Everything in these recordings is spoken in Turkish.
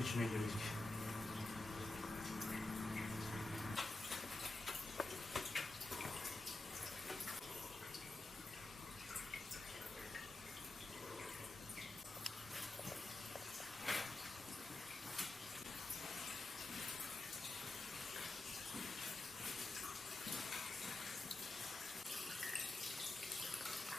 içine girdik.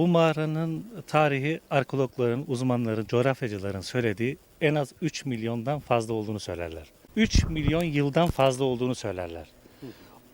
Bu mağaranın tarihi arkeologların, uzmanların, coğrafyacıların söylediği en az 3 milyondan fazla olduğunu söylerler. 3 milyon yıldan fazla olduğunu söylerler.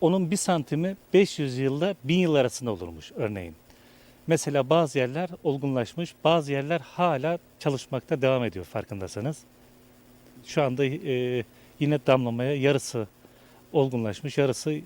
Onun bir santimi 500 yılda 1000 yıl arasında olurmuş örneğin. Mesela bazı yerler olgunlaşmış, bazı yerler hala çalışmakta devam ediyor farkındasınız. Şu anda e, yine damlamaya yarısı olgunlaşmış, yarısı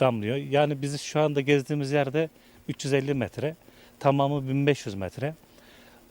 damlıyor. Yani biz şu anda gezdiğimiz yerde 350 metre, tamamı 1500 metre.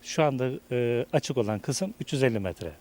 Şu anda e, açık olan kısım 350 metre.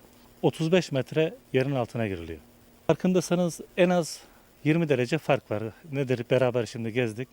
35 metre yerin altına giriliyor. Farkındasanız en az 20 derece fark var. Nedir beraber şimdi gezdik.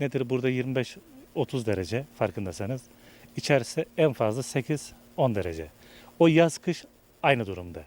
Nedir burada 25-30 derece farkındasanız. İçerisi en fazla 8-10 derece. O yaz kış aynı durumda.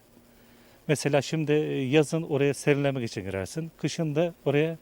Mesela şimdi e, yazın oraya serinlemek için girersin. Kışın da oraya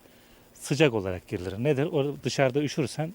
sıcak olarak girilir. Nedir? O dışarıda üşürsen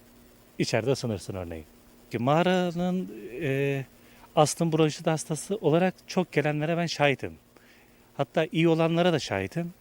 içeride ısınırsın örneğin. Ki Mağaranın e, astım bronşit hastası olarak çok gelenlere ben şahitim. Hatta iyi olanlara da şahitim.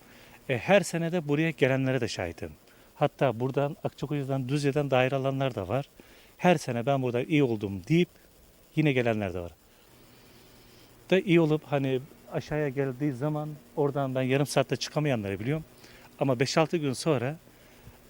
E, her senede buraya gelenlere de şahitim. Hatta buradan Akçakuyu'dan, Düzce'den daire alanlar da var. Her sene ben burada iyi oldum deyip yine gelenler de var. Da iyi olup hani aşağıya geldiği zaman oradan ben yarım saatte çıkamayanları biliyorum. Ama 5-6 gün sonra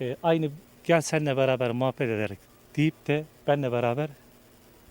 e, aynı gel seninle beraber muhabbet ederek deyip de benle beraber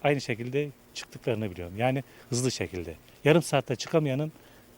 aynı şekilde çıktıklarını biliyorum. Yani hızlı şekilde. Yarım saatte çıkamayanın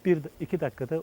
bir iki dakikada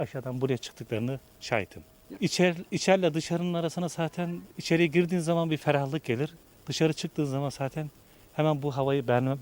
aşağıdan buraya çıktıklarını şahitim. İçer, içerle dışarının arasına zaten içeriye girdiğin zaman bir ferahlık gelir. Dışarı çıktığın zaman zaten hemen bu havayı beğenme,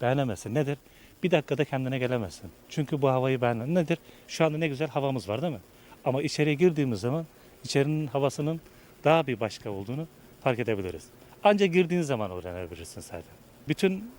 beğenemezsin. Nedir? Bir dakikada kendine gelemezsin. Çünkü bu havayı beğenmem. Nedir? Şu anda ne güzel havamız var değil mi? Ama içeriye girdiğimiz zaman içerinin havasının daha bir başka olduğunu fark edebiliriz. Ancak girdiğin zaman öğrenebilirsin zaten. Bütün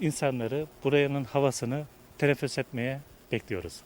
insanları buranın havasını teneffüs etmeye bekliyoruz.